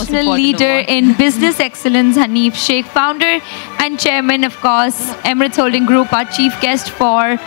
important leader award. in business excellence, Hanif Shaikh, founder and chairman, of course, Emirates Holding Group, our chief guest for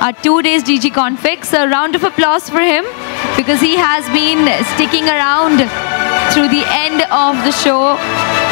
our two days DG Config. So, a round of applause for him because he has been sticking around through the end of the show.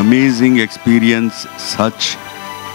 Amazing experience, such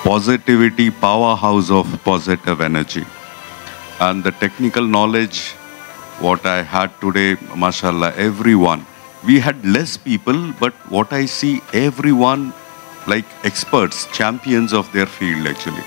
positivity, powerhouse of positive energy. And the technical knowledge, what I had today, mashallah, everyone. We had less people, but what I see, everyone like experts, champions of their field actually.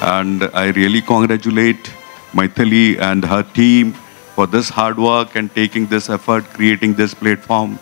And I really congratulate Maithili and her team for this hard work and taking this effort, creating this platform.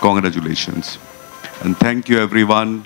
Congratulations. And thank you everyone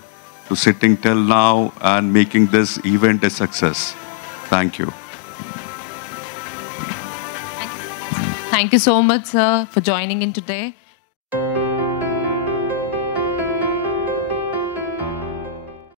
to sitting till now and making this event a success. Thank you. Thank you so much, sir, for joining in today.